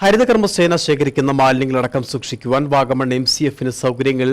ഹരിതകർമ്മസേന ശേഖരിക്കുന്ന മാലിന്യങ്ങളടക്കം സൂക്ഷിക്കുവാൻ വാഗമൺ എം സി എഫിന് സൗകര്യങ്ങൾ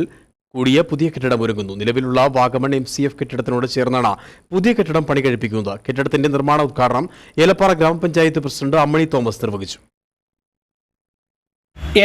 കൂടിയ പുതിയ കെട്ടിടം ഒരുങ്ങുന്നു. നിലവിലുള്ള വാഗമൺ എം സി എഫ് കെട്ടിടത്തിനോട് ചേർന്നാണ് പുതിയ കെട്ടിടം പണി കഴിപ്പിക്കുന്നത്. കെട്ടിടത്തിന്റെ നിർമ്മാണ ഉദ്ഘാടനം ഏലപ്പാറ ഗ്രാമപഞ്ചായത്ത് പ്രസിഡന്റ് അമ്മണി തോമസ് നിർവഹിച്ചു.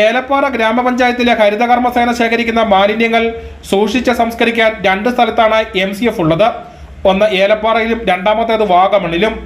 ഏലപ്പാറ ഗ്രാമപഞ്ചായത്തിലെ ഹരിതകർമ്മസേന ശേഖരിക്കുന്ന മാലിന്യങ്ങൾ സൂക്ഷിച്ച് സംസ്കരിക്കാൻ രണ്ട് സ്ഥലത്താണ് എം സി എഫ് ഉള്ളത്. ഒന്ന് ഏലപ്പാറയിലും രണ്ടാമത്തേത് വാഗമണിലും.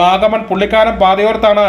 വാഗമൺ പുള്ളിക്കാനം പാതയോരത്താണ്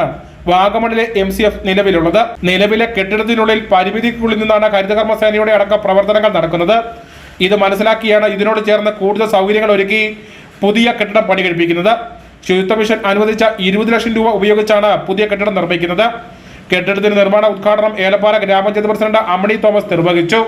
വാഗമണിലെ എം സി എഫ് നിലവിലുള്ളത്. നിലവിലെ കെട്ടിടത്തിനുള്ളിൽ പരിമിതിക്കുള്ളിൽ നിന്നാണ് ഹരിതകർമ്മ സേനയുടെ അടക്കം പ്രവർത്തനങ്ങൾ നടക്കുന്നത്. ഇത് മനസ്സിലാക്കിയാണ് ഇതിനോട് ചേർന്ന് കൂടുതൽ സൗകര്യങ്ങൾ ഒരുക്കി പുതിയ കെട്ടിടം പണി കഴിപ്പിക്കുന്നത് ശുചിത്വ മിഷൻ അനുവദിച്ച ഇരുപത് ലക്ഷം രൂപ ഉപയോഗിച്ചാണ് പുതിയ കെട്ടിടം നിർമ്മിക്കുന്നത്. കെട്ടിടത്തിന്റെ നിർമ്മാണ ഉദ്ഘാടനം ഏലപ്പാറ ഗ്രാമപഞ്ചായത്ത് പ്രസിഡന്റ് അമ്മണി തോമസ് നിർവഹിച്ചു.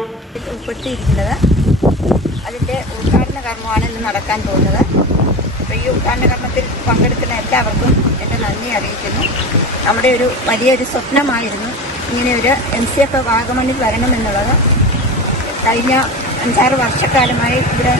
അതിന്റെ ഉദ്ഘാടന കർമ്മമാണ് ഇന്ന് നടക്കാൻ പോകുന്നത്. ഈ ഉദ്ഘാടന കർമ്മത്തിൽ പങ്കെടുക്കുന്ന എല്ലാവർക്കും എന്റെ നന്ദി അറിയിക്കുന്നു. നമ്മുടെ ഒരു വലിയൊരു സ്വപ്നമായിരുന്നു ഇങ്ങനെ ഒരു എം സി എഫ് വാഗമണ്ണിൽ വരണമെന്നുള്ളത്. കഴിഞ്ഞ അഞ്ചാറ് വർഷക്കാലമായി ഇവിടെ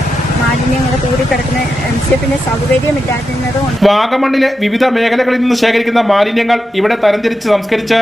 വാഗമണ്ണിലെ വിവിധ മേഖലകളിൽ നിന്ന് ശേഖരിക്കുന്ന മാലിന്യങ്ങൾ ഇവിടെ തരംതിരിച്ച് സംസ്കരിച്ച്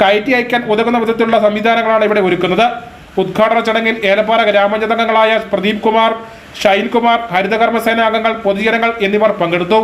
കയറ്റി അയക്കാൻ ഉതകുന്ന വിധത്തിലുള്ള സംവിധാനങ്ങളാണ് ഇവിടെ ഒരുക്കുന്നത്. ഉദ്ഘാടന ചടങ്ങിൽ ഏലപ്പാറ ഗ്രാമജനങ്ങളായ പ്രദീപ് കുമാർ ഷൈൻ കുമാർ ഹരിതകർമ്മസേന അംഗങ്ങൾ പൊതുജനങ്ങൾ എന്നിവർ പങ്കെടുത്തു.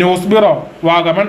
News bureau Vagamon.